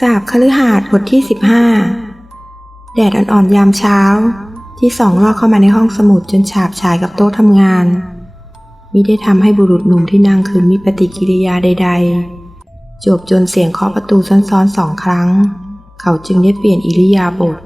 สาบคฤหาสน์บทที่สิบห้าแดดอ่อนๆยามเช้า ที่สองลอดเข้ามาในห้องสมุดจนฉาบฉายกับโต๊ะทำงานมิได้ทำให้บุรุษหนุ่มที่นั่งคืนมีปฏิกิริยาใด ๆ จบจนเสียงเคาะประตูซ้อนๆสองครั้ง เขาจึงได้เปลี่ยนอิริยาบถ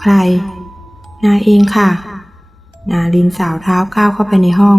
ใคร นาเองค่ะ นาลินสาวเท้าก้าวเข้าไปในห้อง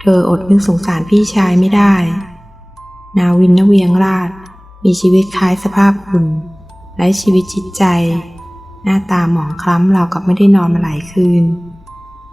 เธออดนึกสงสารพี่ชายไม่ได้ นาวินนเวียงราช มีชีวิตคล้ายสภาพคุณไร้ชีวิตจิตใจ หน้าตาหมองคล้ำเรากับไม่ได้นอนมาหลายคืน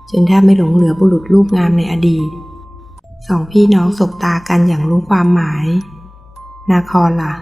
จนแทบไม่หลงเหลือบุรุษรูปงามในอดีตสองพี่น้องสบตากันอย่างรู้ความหมาย นาครล่ะ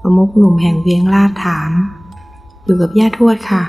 ประมุขหนุ่มแห่งเวียงราชถาม อยู่กับย่าทวดค่ะ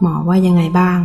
หมอว่ายังไงบ้าง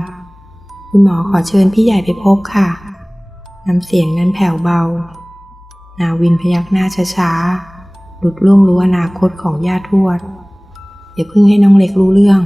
คุณหมอขอเชิญพี่ใหญ่ไปพบค่ะน้ำเสียงนั้นแผ่วเบา นาวินพยักหน้าช้าๆ หลุดล่วงรู้อนาคตของย่าทวดอย่าเพิ่งให้น้องเล็กรู้เรื่อง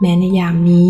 แม้ในยามนี้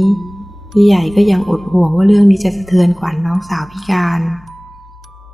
พี่ใหญ่ก็ยังอดห่วงว่าเรื่องนี้จะสะเทือนขวัญน้องสาวพิการ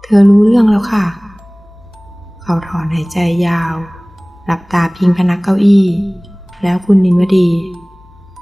เธอรู้เรื่องแล้วค่ะ เขาถอนหายใจยาว หลับตาพิงพนักเก้าอี้ แล้วคุณนินวดี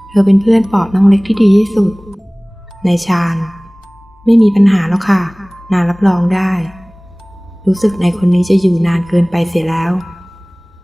เธอเป็นเพื่อนปอบน้องเล็กที่ดีที่สุด ในชาญไม่มีปัญหาแล้วค่ะ นานรับรองได้ รู้สึกในคนนี้จะอยู่นานเกินไปเสียแล้ว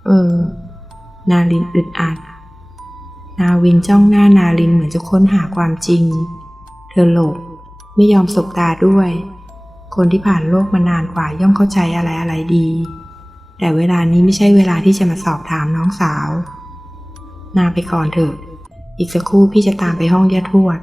เออ นาลินอึดอัด นาวินจ้องหน้านาลินเหมือนจะค้นหาความจริง เธอหลบ ไม่ยอมสบตาด้วย คนที่ผ่านโลกมานานกว่าย่อมเข้าใจอะไรอะไรดี แต่เวลานี้ไม่ใช่เวลาที่จะมาสอบถามน้องสาว นาไปก่อนเถอะ อีกสักครู่พี่จะตามไปห้องย่าทวด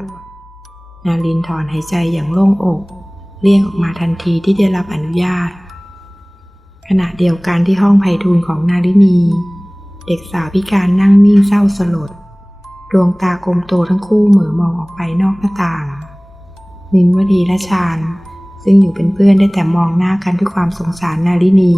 นาลินถอนหายใจอย่างโล่งอกเรียกออกมาทันทีที่ได้รับอนุญาต ขณะเดียวกันที่ห้องไพฑูรย์ของนารินี เด็กสาวพิการนั่งนิ่งเศร้าสลด ดวงตากลมโตทั้งคู่เหม่อมองออกไปนอกหน้าต่างนินวดีและชาญซึ่งอยู่เป็นเพื่อนได้แต่มองหน้ากันด้วยความสงสารนารินี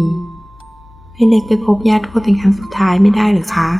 ให้เล็กไปพบญาติทวดเป็นครั้งสุดท้ายไม่ได้หรือคะ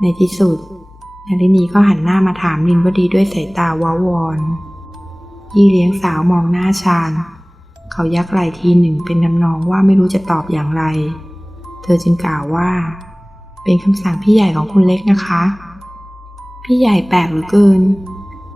ในที่สุดนารินีก็หันหน้ามาถามนินวดีด้วยสายตาวาวอนยี่เลี้ยงสาวมองหน้าชาญ เขายักไหล่ทีหนึ่งเป็นทำนองว่าไม่รู้จะตอบอย่างไร เธอจึงกล่าวว่า เป็นคำสั่งพี่ใหญ่ของคุณเล็กนะคะ พี่ใหญ่แปลกเหลือเกิน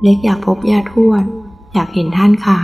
เล็กอยากพบญาติทวด อยากเห็นท่านค่ะ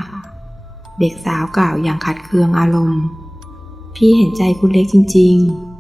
เด็กสาวกล่าวอย่างขัดเคืองอารมณ์ พี่เห็นใจคุณเล็กจริง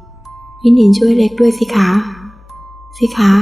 ๆพี่นินช่วยเล็กด้วยสิคะ สิคะ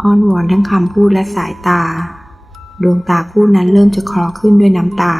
อ้อนวอนทั้งคำพูดและสายตา ดวงตาคู่นั้นเริ่มจะคลอขึ้นด้วยน้ำตา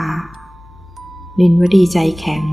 ลินวดีใจแข็ง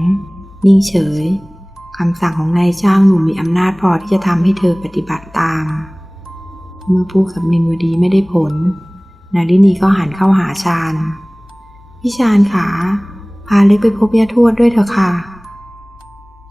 นิ่งเฉยคำสั่งของนายจ้างหนุ่มมีอำนาจพอที่จะทำให้เธอปฏิบัติตาม เมื่อพูดกับนินวดีไม่ได้ผล นารินีก็หันเข้าหาชาญพี่ชาญขาพาเล็กไปพบย่าทวดด้วยเถอะค่ะ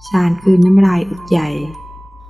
ชาญคืนน้ำลายอึกใหญ่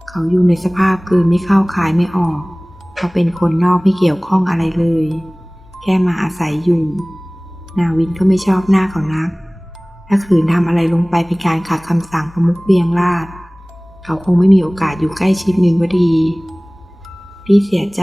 เขาอยู่ในสภาพคืนไม่เข้าขายไม่ออก เขาเป็นคนนอกไม่เกี่ยวข้องอะไรเลย แค่มาอาศัยอยู่ นาวินก็ไม่ชอบหน้าเขานัก ถ้าขืนทำอะไรลงไปเป็นการขัดคำสั่งประมุขเบียงราช เขาคงไม่มีโอกาสอยู่ใกล้ชิดนินวดี พี่เสียใจ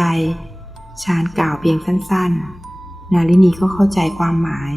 ชาญกล่าวเพียงสั้นๆ นาลินีก็เข้าใจความหมาย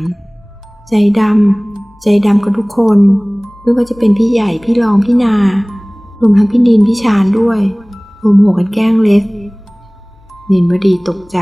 ใจดำ ใจดำกันทุกคน ไม่ว่าจะเป็นพี่ใหญ่ พี่รอง พี่นารวมทั้งพี่นิน พี่ชาญด้วยรวมหัวกันแกล้งเล็กนินวดีตกใจ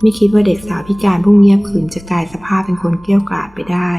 ไม่คิดว่าเด็กสาวพิการผู้เงียบขรึมจะกลายสภาพเป็นคนเกลี้ยวกล่อดไปได้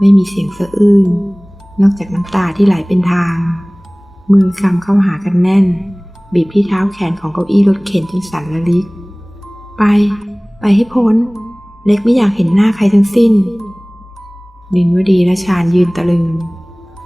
ไม่มีเสียงสะอื้นนอกจากน้ำตาที่ไหลเป็นทาง มือกำเข้าหากันแน่น บีบที่เท้าแขนของเก้าอี้รถเข็นจนสั่นระลิก ไป ไปให้พ้น เล็กไม่อยากเห็นหน้าใครทั้งสิ้น นินวดีและชาญยืนตะลึง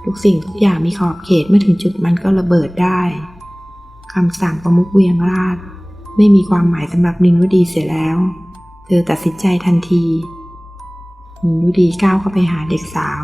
ทุกสิ่งทุกอย่างมีขอบเขตเมื่อถึงจุดมันก็ระเบิดได้คำสั่งประมุขเวียงราช ไม่มีความหมายสำหรับนินวดีเสียแล้ว เธอตัดสินใจทันที นินดีก้าวเข้าไปหาเด็กสาว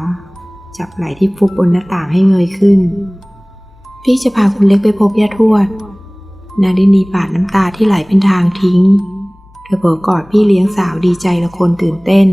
จับไหล่ที่ฟุบบนหน้าต่างให้เงยขึ้น พี่จะพาคุณเล็กไปพบย่าทวด นารินีปาดน้ำตาที่ไหลเป็นทางทิ้ง เธอเผลอกอดพี่เลี้ยงสาวดีใจและคนตื่นเต้น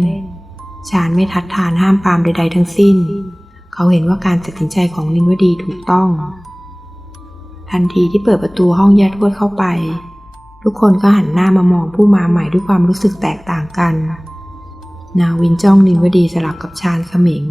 ชาญไม่ทัดทานห้ามปามใด ๆ ทั้งสิ้น เขาเห็นว่าการตัดสินใจของนินวดีถูกต้อง ทันทีที่เปิดประตูห้องญาติทวดเข้าไป ทุกคนก็หันหน้ามามองผู้มาใหม่ด้วยความรู้สึกแตกต่างกัน นาวินจ้องนินวดีสลับกับชาญเขมิง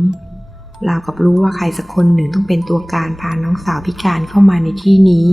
ราวกับรู้ว่าใครสักคนหนึ่งต้องเป็นตัวการพาน้องสาวพิการเข้ามาในที่นี้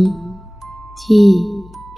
ที่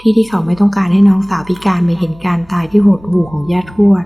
ที่ที่เขาไม่ต้องการให้น้องสาวพิการไปเห็นการตายที่โหดหู่ของย่าทวด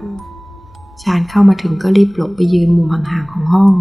ชาญเข้ามาถึงก็รีบหลบไปยืนมุมห่างๆของห้อง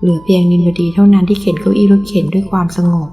เหลือเพียงนินวดีเท่านั้นที่เข็นเก้าอี้รถเข็นด้วยความสงบ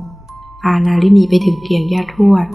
พานาลินีไปถึงเตียงย่าทวด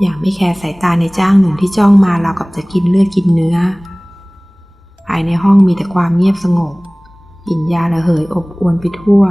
อย่างไม่แคร์สายตาในจ้างหนุ่มที่จ้องมาราวกับจะกินเลือดกินเนื้อ ภายในห้องมีแต่ความเงียบสงบกลิ่นยาระเหยอบอวนไปทั่ว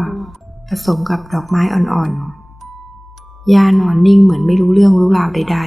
ผสมกับดอกไม้อ่อนๆ ยานอนนิ่งเหมือนไม่รู้เรื่องรู้ราวใด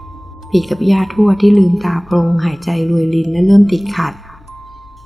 ๆ ผิดกับยาทวดที่ลืมตาโปรงหายใจรวยลินและเริ่มติดขัด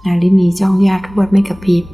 นาลินีจ้องยาทวดไม่กระพริบ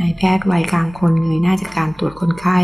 นายแพทย์วัยกลางคนเงยหน้าจากการตรวจคนไข้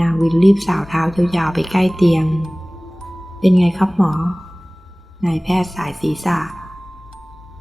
นางวินรีบสาวเท้ายาวๆไปใกล้เตียง เป็นไงครับหมอ นายแพทย์สายศีรษะ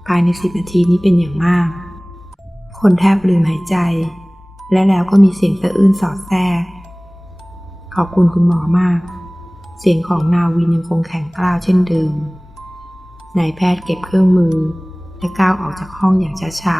ภายในสิบนาทีนี้เป็นอย่างมาก คนแทบลืมหายใจ และแล้วก็มีเสียงสะอื้นสอดแทรก ขอบคุณคุณหมอมาก เสียงของนาวินยังคงแข็งกร้าวเช่นเดิม นายแพทย์เก็บเครื่องมือ และก้าวออกจากห้องอย่างช้า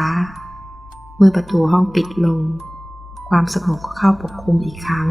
ๆ เมื่อประตูห้องปิดลง ความสงบก็เข้าปกคลุมอีกครั้ง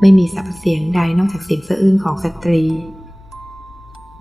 ไม่มีสับเสียงใดนอกจากเสียงสะอื้นของสตรี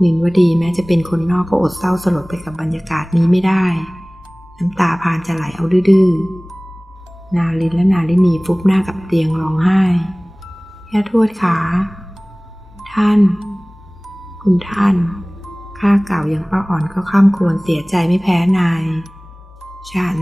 นินวดีแม้จะเป็นคนนอกก็อดเศร้าสลดไปกับบรรยากาศนี้ไม่ได้ น้ำตาพานจะไหลเอาดื้อนาลินและนาลินีฟุบหน้ากับเตียงร้องไห้แค่ทวดขา ท่าน คุณท่าน ข้าเก่าอย่างป้าอ่อนก็ข้ามควรเสียใจไม่แพ้นาย ฉัน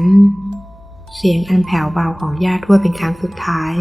เสียงอันแผ่วเบาของย่าทวดเป็นครั้งสุดท้าย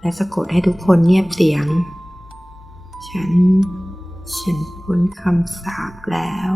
และสะกดให้ทุกคนเงียบเสียง ฉัน ฉันพ้นคำสาปแล้ว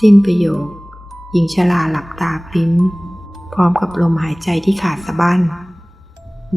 สิ้นประโยค หญิงชราหลับตาพลิ้มพร้อมกับลมหายใจที่ขาดสะบั้น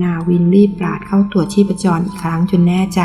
นาวินรีบปราดเข้าตรวจชีพจรอีกครั้งจนแน่ใจ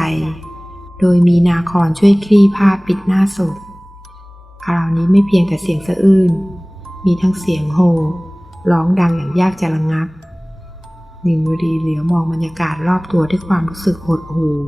โดยมีนาคอนช่วยคลี่ผ้าปิดหน้าศพคราวนี้ไม่เพียงแต่เสียงสะอื้น มีทั้งเสียงโห่ร้องดังอย่างยากจะระงับนินวดีเหลียวมองบรรยากาศรอบตัวด้วยความรู้สึกหดหู่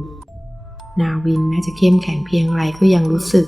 นาวินแม้จะเข้มแข็งเพียงไรก็ยังรู้สึก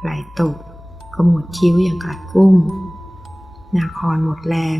ไหลตกขมวดคิ้วอย่างกัดกุ้มนาคอนหมดแรง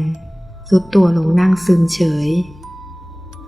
สุดตัวลงนั่งซึมเฉย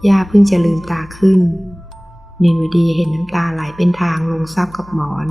ย่าเพิ่งจะลืมตาขึ้น นินวดีเห็นน้ำตาไหลเป็นทางลงซับกับหมอน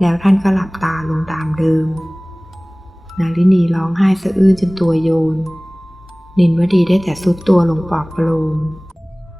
แล้วท่านก็หลับตาลงตามเดิม นาลินีร้องไห้สะอื้นจนตัวโยน นินวดีได้แต่สุดตัวลงปลอบประโลม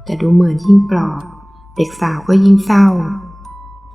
แต่ดูเหมือนยิ่งปลอบ เด็กสาวก็ยิ่งเศร้า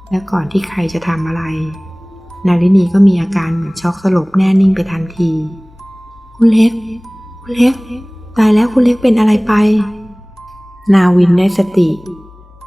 และก่อนที่ใครจะทำอะไร นาลินีก็มีอาการเหมือนช็อกสลบแน่นิ่งไปทันที คุณเล็ก คุณเล็ก ตายแล้วคุณเล็กเป็นอะไรไป นาวินได้สติ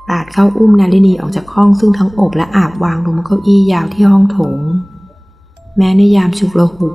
ปาดเข้าอุ้มนาลินีออกจากห้องซึ่งทั้งอบและอาบวางลงบนเก้าอี้ยาวที่ห้องโถง แม้ในยามฉุกละหุก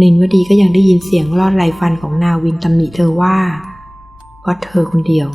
นินวดีก็ยังได้ยินเสียงลอดไหลฟันของนาวินตำหนิเธอว่าเพราะเธอคนเดียว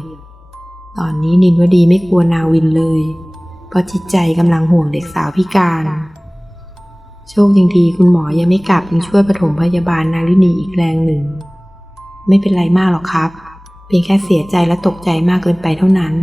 ตอนนี้นินวดีไม่กลัวนาวินเลย เพราะจิตใจกำลังห่วงเด็กสาวพิการ โชคยังดีคุณหมอยังไม่กลับยังช่วยปฐมพยาบาลนาลินีอีกแรงหนึ่ง ไม่เป็นไรมากหรอกครับเพียงแค่เสียใจและตกใจมากเกินไปเท่านั้น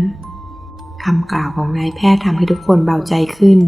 คำกล่าวของนายแพทย์ทำให้ทุกคนเบาใจขึ้น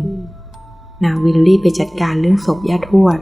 นาวินรีบไปจัดการเรื่องศพย่าทวด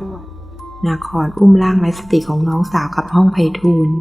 นาคอนอุ้มร่างไร้สติของน้องสาวกลับห้องไพฑูรย์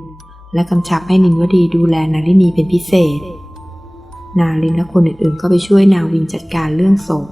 และกำชับให้นินวดีดูแลนาลินีเป็นพิเศษ นาลินและคนอื่นๆ ก็ไปช่วยนาวินจัดการเรื่องศพ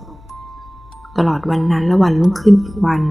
ตลอดวันนั้นและวันรุ่งขึ้นอีกวัน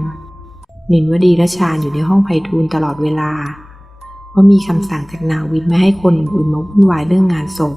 นินวดีและชาญอยู่ในห้องไพฑูรย์ตลอดเวลา เพราะมีคำสั่งจากนาวินไม่ให้คนอื่นๆมาวุ่นวายเรื่องงานศพ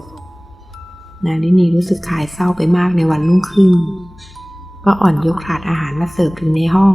นาลินีรู้สึกขายเศร้าไปมากในวันรุ่งขึ้นก็อ่อนยกถาดอาหารมาเสิร์ฟถึงในห้อง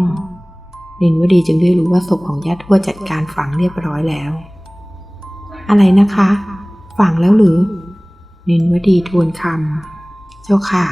นินวดีจึงได้รู้ว่าศพของญาติทวดจัดการฝังเรียบร้อยแล้ว อะไรนะคะ ฝังแล้วหรือ นินวดีทวนคำ เจ้าค่ะ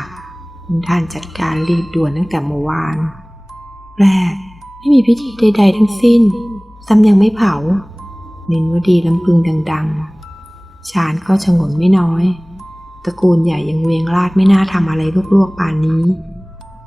คุณท่านจัดการรีบด่วนตั้งแต่เมื่อวาน แรก ไม่มีพิธีใด ๆ ทั้งสิ้น ซ้ำยังไม่เผา นินวดีลำพึงดัง ๆ ชาญก็ชงนไม่น้อย ตระกูลใหญ่ยังเวียงราดไม่น่าทำอะไรลวกๆ ป่านนี้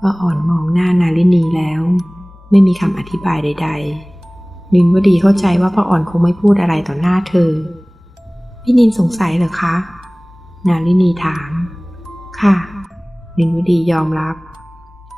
ก็อ่อนมองหน้านาลินีแล้ว ไม่มีคำอธิบายใด ๆนินวดีเข้าใจว่าพ่ออ่อนคงไม่พูดอะไรต่อหน้าเธอ พี่นินสงสัยเหรอคะ นาลินีถาม ค่ะนินวดียอมรับ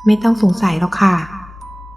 ไม่ต้องสงสัยหรอกค่ะ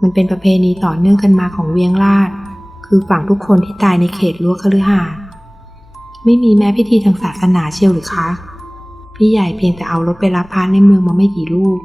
มันเป็นประเพณีต่อเนื่องกันมาของเวียงราช คือฝั่งทุกคนที่ตายในเขตรั้วคฤหาสน์ไม่มีแม้พิธีทางศาสนาเชียวหรือคะ พี่ใหญ่เพียงแต่เอารถไปรับพระในเมืองมาไม่กี่รูป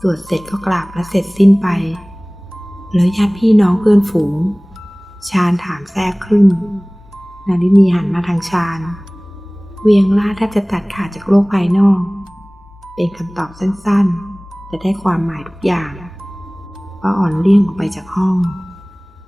สวดเสร็จก็กราบและเสร็จสิ้นไป แล้วญาติพี่น้องเพื่อนฝูง ชาญถามแทรกขึ้น นารินีหันมาทางชาญ เวียงล่าแทบจะตัดขาดจากโลกภายนอก เป็นคำตอบสั้นๆ แต่ได้ความหมายทุกอย่างป้าอ่อนเลี่ยงออกไปจากห้อง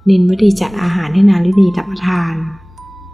นินวดีจัดอาหารให้นารินีรับประทาน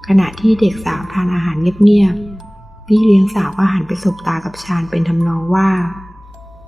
ขณะที่เด็กสาวทานอาหารเงียบๆพี่เลี้ยงสาวก็หันไปสบตากับชาญเป็นทำนองว่า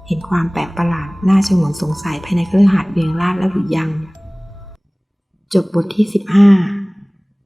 เห็นความแปลกประหลาดน่าชงนสงสัยภายในเครือหาดเวียงลาดแล้วหรือยัง จบบทที่15